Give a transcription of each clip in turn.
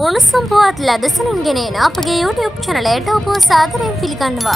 උණුසුම් පුවත් ලදසනින් ගෙනන අපගේ YouTube චනලයට ඔබෝ සාදරයෙන් පිළිගන්නවා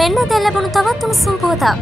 මෙන්න දැල්ලබුණු තවත් උණුසුම් පුවතක්.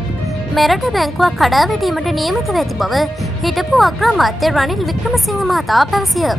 මෙරට බැංකුවක් කඩා වැටීමට නියමිත ඇති බව හිටපු අග්‍රාමාත්‍ය රනිල් වික්‍රමසිංහ මහතා පැවසිය.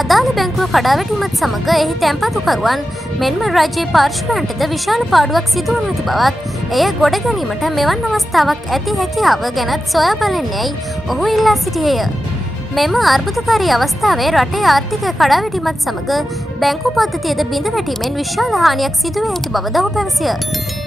අදාළ බැංකුව කඩාවැටීමත් සමඟ එහි තැන්පතුකරුවන් මෙන්ම රජයේ පාර්ශවයන්ටද විශාල පාඩුවක් සිදුවන ඇති බවත් එය ගොඩ ගැනීමට මෙවන් අවස්ථාවක් ඇති හැකියාව ගැනත් සොයා බලන්නේයි ඔහු ඉල්ලා සිටියය. මෙම අර්බුතකාරී අවස්ථාවේ රටේ ආර්ථික කඩාවැටීමත් සමඟ බැංකු පද්ධතියද බිඳ වැටීමෙන් විශාල හානියක් සිදුව හැකි බව ඔහු පැවසිය.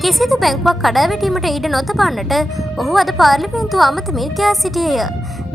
කිසිදු බැංකුවක් කඩාවැටීමට ඉඩ නොතබන්නට ඔහු අද පාර්ලිමේන්තුව අමතමින් කෑ සිටියය.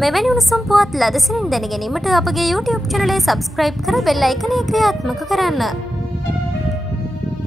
මෙවැනි උණුසුම් පුවත් ලදසිනින් දැනගැනීමට අපගේ YouTube චනලේ සබස්ක්‍රයිබ් කර බෙල් අයිකනය ක්‍රියාත්මක කරන්න.